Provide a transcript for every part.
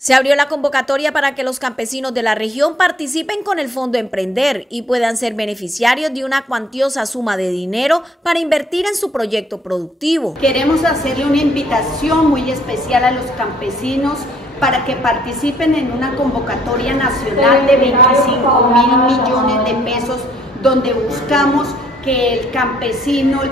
Se abrió la convocatoria para que los campesinos de la región participen con el Fondo Emprender y puedan ser beneficiarios de una cuantiosa suma de dinero para invertir en su proyecto productivo. Queremos hacerle una invitación muy especial a los campesinos para que participen en una convocatoria nacional de 25 mil millones de pesos donde buscamos que el campesino, el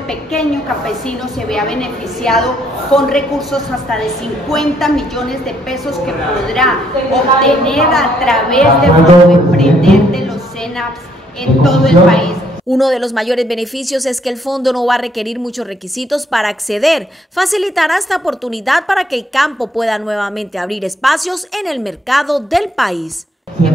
pequeño campesino se vea beneficiado con recursos hasta de 50 millones de pesos que podrá obtener a través del Fondo Emprender de los CENAPS en todo el país. Uno de los mayores beneficios es que el fondo no va a requerir muchos requisitos para acceder. Facilitará esta oportunidad para que el campo pueda nuevamente abrir espacios en el mercado del país. En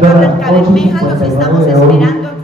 Barranca los estamos esperando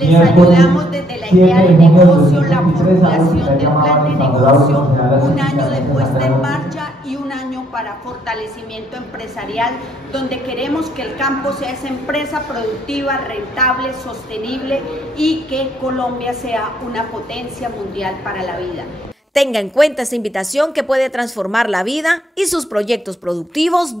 les ayudamos desde la idea de negocio, la formulación del plan de negocio, un año de puesta en marcha y un año para fortalecimiento empresarial, donde queremos que el campo sea esa empresa productiva, rentable, sostenible y que Colombia sea una potencia mundial para la vida. Tenga en cuenta esta invitación que puede transformar la vida y sus proyectos productivos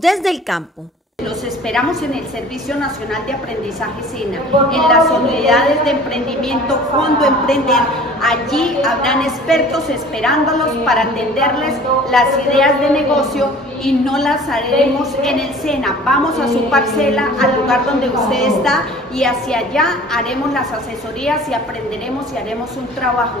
desde el campo. Los esperamos en el Servicio Nacional de Aprendizaje SENA, en las unidades de emprendimiento Fondo Emprender. Allí habrán expertos esperándolos para atenderles las ideas de negocio y no las haremos en el SENA. Vamos a su parcela, al lugar donde usted está y hacia allá haremos las asesorías y aprenderemos y haremos un trabajo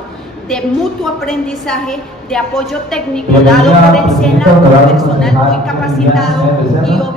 de mutuo aprendizaje, de apoyo técnico dado por el SENA, con personal muy capacitado y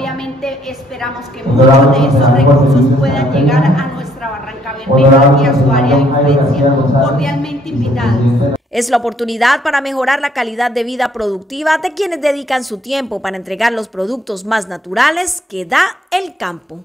esperamos que muchos de esos recursos puedan llegar a nuestra Barranca Bermeja y a su área de influencia. Cordialmente invitados. Es la oportunidad para mejorar la calidad de vida productiva de quienes dedican su tiempo para entregar los productos más naturales que da el campo.